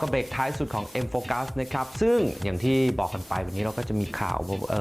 กับเบรกท้ายสุดของ M Focus นะครับ ซึ่งอย่างที่บอกกันไปวันนี้เราก็จะมีข่าวเ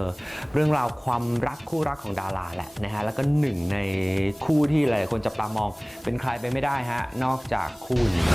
เรื่องราวความรักคู่รักของดาราแหละนะฮะ แล้วก็หนึ่งในคู่ที่หลายคนจับตามองเป็นใครไปไม่ได้ฮะ นอกจากคู่นี้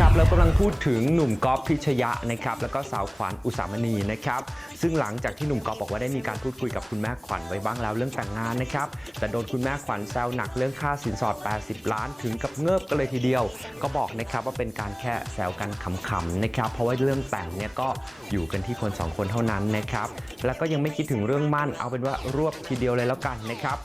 นะครับเรากำลังพูดถึงหนุ่มก๊อฟพิชยะนะครับแล้วก็สาวขวัญอุสามณีนะครับซึ่งหลังจากที่หนุ่มก๊อฟบอกว่าได้มีการพูดคุยกับคุณแม่ขวัญไว้บ้างแล้วเรื่องแต่งงานนะครับแต่โดนคุณแม่ขวัญแซวหนักเรื่องค่าสินสอด 80 ล้านถึงกับเงิบกันเลยทีเดียว ก็บอกนะครับว่าเป็นการแค่แซวกันขำๆนะครับเพราะว่าเรื่องแต่งเนี่ยก็อยู่กันที่คนสองคนเท่านั้นนะครับแล้วก็ยังไม่คิดถึงเรื่องมั่นเอาเป็นว่ารวบทีเดียวเลยแล้วกันนะครับ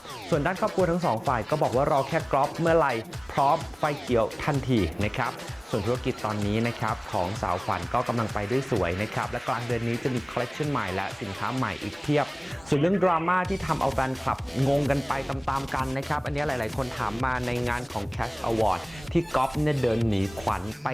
ส่วนด้านครอบครัวทั้งสองฝ่ายก็บอกว่ารอแค่กรอบเมื่อไหร่พร้อมไฟเขียวทันทีนะครับส่วนธุรกิจตอนนี้นะครับของสาวขวัญก็กำลังไปด้วยสวยนะครับและกลางเดือนนี้จะมีคอลเลคชันใหม่และสินค้าใหม่อีกเพียบ ส่วนเรื่องดราม่าที่ทำเอาแฟนคลับงงกันไปตามๆกันนะครับ อันนี้หลายๆ คนถามมาในงานของ Cash Award ที่ก๊อฟเนี่ยเดินหนีขวัญไป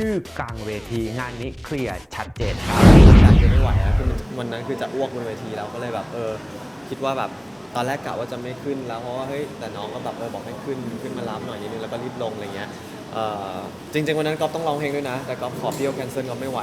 ดื้อกลางเวที งานนี้เคลียร์ชัดเจนครับการจะไม่ไหวแล้วคือวันนั้นคือจะอ้วกบนเวทีแล้วก็เลยแบบเออคิดว่าแบบตอนแรกกะว่าจะไม่ขึ้นแล้วเพราะว่าเฮ้ยแต่น้องก็แบบเออบอกให้ขึ้นขึ้นมารับหน่อยนิดนึงแล้วก็รีบลงอะไรเงี้ย เออจริง ๆ วันนั้นก๊อฟต้องร้องเพลงด้วยนะ แต่ก๊อฟขอเบี้ยวแคนเซิลก๊อฟไม่ไหว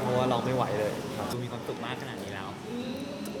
เพราะว่าร้องไม่ไหวเลยครับดูมีความสุขมากขนาดนี้แล้ว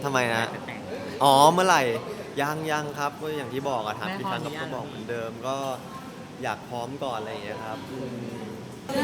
ทำไมนะ แต่แต่ง อ๋อเมื่อไหร่ยังยังครับก็อย่างที่บอกอะถามแม่พี่ฟันพร้อมหรือยัก็งบอกเหมือนเดิมก็อยากพร้อมก่อนอะไรอย่างเงี้ยครับอืม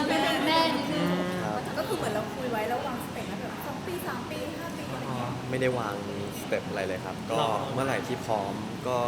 แม่แม่นิดนึงครับก็คือเหมือนเราคุยไว้แล้ววางสเต็ปนะแบบสองปีสามปีห้าปีอะไรเงี้ยไม่ได้วางสเต็ปอะไรเลยครับ ก็เมื่อไหร่ที่พร้อมก็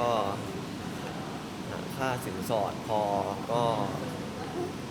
หาค่าสินสอดพอก็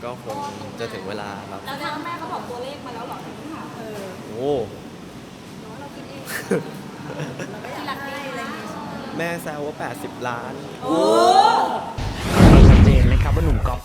ก็คงจะถึงเวลาครับ แล้วทางแม่เขาบอกตัวเลขมาแล้วเหรอที่ถามเออโอ้ เนาะเราคิดเองเราก็อยากให้อะไรอย่างเงี้ยใช่ไหมแม่แซวว่า 80 ล้าน โอ้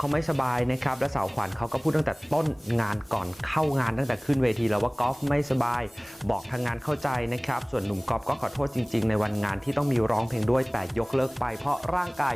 เขาไม่สบายนะครับและสาวขวัญเขาก็พูดตั้งแต่ต้นงานก่อนเข้างานตั้งแต่ขึ้นเวทีแล้วว่ากอล์ฟไม่สบาย บอกทางงานเข้าใจนะครับส่วนหนุ่มก๊อฟก็ขอโทษจริง ๆ ในวันงานที่ต้องมีร้องเพลงด้วยแต่ยกเลิกไปเพราะร่างกาย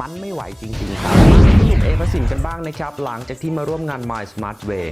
มันไม่ไหวจริง ๆ ครับมาที่หนุ่มเอพสินกันบ้างนะครับหลังจากที่มาร่วมงาน My Smart Way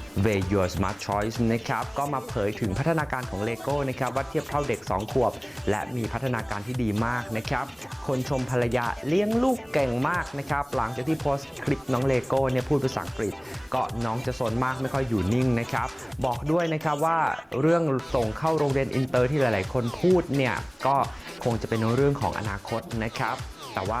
Way Your Smart Choice นะครับก็มาเผยถึงพัฒนาการของเลโก้นะครับว่าเทียบเท่าเด็ก 2 ขวบ และมีพัฒนาการที่ดีมากนะครับคนชมภรรยาเลี้ยงลูกเก่งมากนะครับหลังจากที่โพสต์คลิปน้องเลโก้เนี่ยพูดภาษาอังกฤษ ก็น้องจะสนมากไม่ค่อยอยู่นิ่งนะครับ บอกด้วยนะครับว่าเรื่องส่งเข้าโรงเรียนอินเตอร์ที่หลาย ๆ คนพูดเนี่ยก็คงจะเป็นเรื่องของอนาคตนะครับแต่ว่า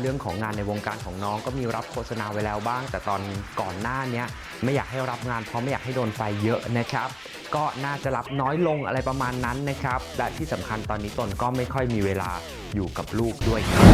เรื่องของงานในวงการของน้องก็มีรับโฆษณาไว้แล้วบ้าง แต่ตอนก่อนหน้านี้ไม่อยากให้รับงานเพราะไม่อยากให้โดนไฟเยอะนะครับ ก็น่าจะรับน้อยลงอะไรประมาณนั้นนะครับ และที่สำคัญตอนนี้ตนก็ไม่ค่อยมีเวลาอยู่กับลูกด้วยครับ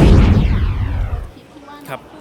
ครับ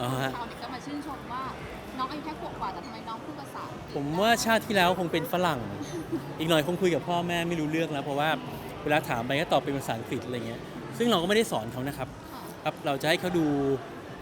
อ๋อฮะ ชาวเน็ตก็มาชื่นชมว่า น้องอายุแค่ขวบกว่าแต่ทำไมน้องพูดภาษาอังกฤษผมว่าชาติที่แล้วคงเป็นฝรั่ง อีกหน่อยคงคุยกับพ่อแม่ไม่รู้เรื่องแล้ว เพราะว่าเวลาถามไปก็ตอบเป็นภาษาอังกฤษอะไรเงี้ย ซึ่งเราก็ไม่ได้สอนเขานะครับ ค่ะครับ เราจะให้เขาดู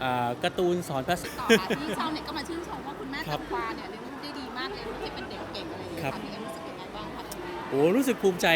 อ่าการ์ตูนสอนภาษา ต่อมาที่ชาวเน็ตก็มาชื่นชมว่าคุณแม่ครัตับดควาเนี่ยเลี้ยงลูกได้ดีมากเลยลูกที่เป็นเด็กเก่งอะไรอย่างเงี้ยครับ ค่ะพี่เอ็มรู้สึกยังไงบ้างคะโอ้รู้สึกภูมิใจ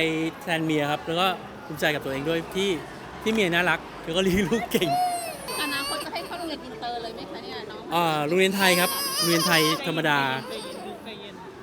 แทนเมียครับ แล้วก็ภูมิใจกับตัวเองด้วยที่ที่เมียน่ารัก แล้วก็เลี้ยงลูกเก่ง องอ่าโรงเรียนไทยครับโรงเรียนไทยธรรมดา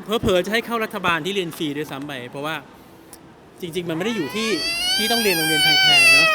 เพอๆจะให้เข้ารัฐบาลที่เรียนฟรีด้วยซ้ำไปเพราะว่าจริง ๆ มันไม่ได้อยู่ที่ที่ต้องเรียนโรงเรียนแพงๆเนาะ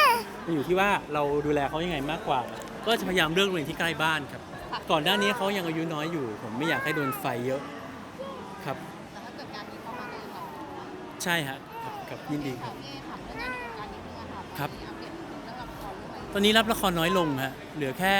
มันอยู่ที่ว่าเราดูแลเขายังไงมากกว่า ก็จะพยายามเลือกโรงเรียนที่ใกล้บ้านครับ ก่อนหน้านี้เขายังอายุน้อยอยู่ ผมไม่อยากให้โดนไฟเยอะครับ แต่ถ้าเกิดงานนี้เข้ามาก็ยังแบบใช่ฮะครับครับยินดีคค่ะรับพี่ถามเรื่องงานในวงการนิดนึงอะค่ะครับ ตอนนี้อัปเดตเรื่องละครเรื่องอะไรตอนนี้รับละครน้อยลงฮะเหลือแค่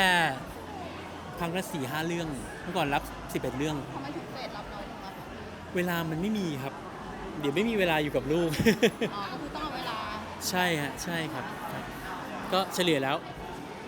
ครั้งละสี่ห้าเรื่องเมื่อก่อนรับ11เรื่อง ทำไมถึงเฟดรับน้อยลงอะคะเวลามันไม่มีครับ เดี๋ยวไม่มีเวลาอยู่กับลูก อ๋อก็คือต้องเอาเวลาใช่ฮะใช่ครับครับ ก็เฉลี่ยแล้ว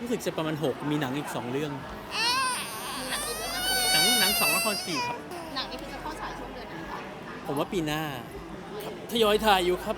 รู้สึกจะประมาณ 6 มีหนังอีก 2 เรื่อง มีหนังอีกเรื่องนะคะหนังหนังสองละครสี่ครับ หนังนี้คือจะเข้าฉายช่วงเดือนไหนคะ ผมว่าปีหน้าครับทยอยถ่ายอยู่ครับจนแ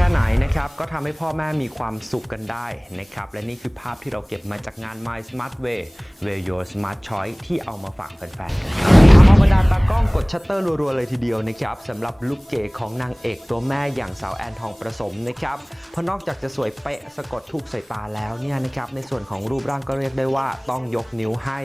ค่ไหนนะครับก็ทำให้พ่อแม่มีความสุขกันได้นะครับและนี่คือภาพที่เราเก็บมาจากงาน My Smart Way Way Your Smart Choice ที่เอามาฝากแฟนๆกันครับเอาบรรดาตากล้องกดชัตเตอร์รัวๆเลยทีเดียวนะครับสำหรับลุคเก๋ของนางเอกตัวแม่อย่างสาวแอนทองประสมนะครับเพราะนอกจากจะสวยเป๊ะสะกดทุกสายตาแล้วเนี่ยนะครับในส่วนของรูปร่างก็เรียกได้ว่าต้องยกนิ้วให้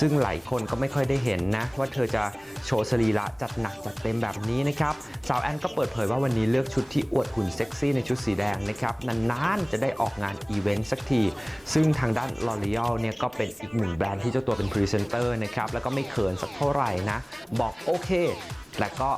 ซึ่งหลายคนก็ไม่ค่อยได้เห็นนะว่าเธอจะโชว์สรีระจัดหนักจัดเต็มแบบนี้นะครับสาวแอนก็เปิดเผยว่าวันนี้เลือกชุดที่อวดหุ่นเซ็กซี่ในชุดสีแดงนะครับนานๆจะได้ออกงานอีเวนต์สักที ซึ่งทางด้าน L'Oreal เนี่ยก็เป็นอีกหนึ่งแบรนด์ที่เจ้าตัวเป็นพรีเซนเตอร์นะครับแล้วก็ไม่เขินสักเท่าไหร่นะ บอกโอเคและก็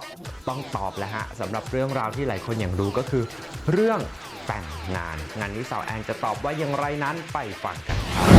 ต้องตอบแหล้วฮะสำหรับเรื่องราวที่หลายคนอยากรู้ก็คือ เรื่องแต่งงาน งานนี้สาวแอนจะตอบว่าอย่างไรนั้นไปฟังกันครับ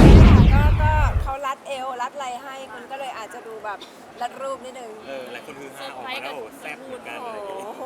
ก็ก็เขารัดเอวรัดอะไรให้ คุณก็เลยอาจจะดูแบบรัดรูปนิดนึง เออหลายคนฮือฮาออกมาแล้วโอ้โหแซ่บเหมือนกันอะไรอย่างเงี้ยโอ้โห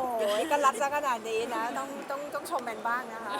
ก็รัดซะขนาดนี้นะ ต้องต้องต้องชมแมนบ้างนะคะ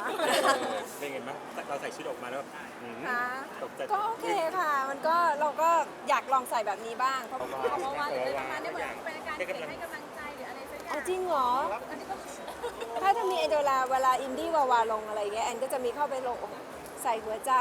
เป็นไงบ้างเราใส่ชุดออกมาแล้วอืมนะตกใจก็โอเคค่ะ มันก็เราก็อยากลองใส่แบบนี้บ้าง เพราะเพราะว่าเพราะว่าเพจะราะเป็นประมาณนี้เหมือนอย่างเป็นการได้เขียกำลันงให้กำลังใจหรืออะไรสักอย่าเอางจริงเหรอ อันนี้ก็ถ้าถ้ามีไอดอลาเวลาอินดี้วาวาลงอะไรเงี้ยแอนก็จะมีเข้าไปลงใส่หัวใจ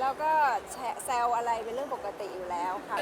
แล้วก็แชะแซวอะไรเป็นเรื่องปกติอยู่แล้วค่ะ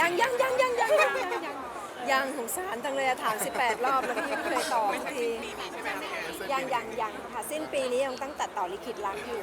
ยังยังยังยังยังยังยังยังยังสงสารจังเลยอะถาม 18 รอบแล้วพี่ไม่เคยตอบสักทียังยังยังค่ะสิ้นปีนี้ยังตั้งตัดต่อลิขิตรักอยู่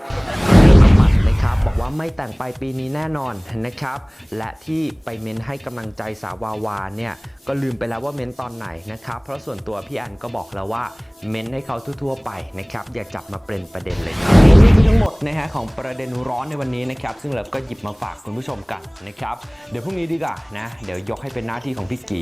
หมัดนะครับบอกว่าไม่แต่งไปปีนี้แน่นอนนะครับ และที่ไปเม้นให้กำลังใจสาววาวาเนี่ยก็ลืมไปแล้วว่าเม้นตอนไหนนะครับ เพราะส่วนตัวพี่อันก็บอกแล้วว่า เม้นให้เขาทั่วๆไปนะครับอย่าจับมาเป็นประเด็นเลยครับนี่คือทั้งหมดนะฮะของประเด็นร้อนในวันนี้นะครับซึ่งเราก็หยิบมาฝากคุณผู้ชมกันนะครับเดี๋ยวพรุ่งนี้ดีกว่านะเดี๋ยวยกให้เป็นหน้าที่ของพี่กี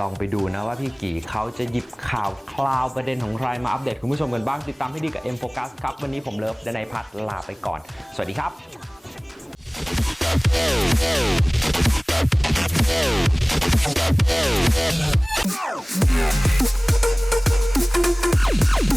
ลองไปดูนะว่าพี่กีเขาจะหยิบข่าวคลาวประเด็นของใครมาอัปเดตคุณผู้ชมกันบ้างติดตามให้ดีกับ M Focus ครับวันนี้ผมเลิฟดนายพัฒลาไปก่อน สวัสดีครับ Hey! Hey!